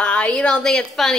Ah, you don't think it's funny.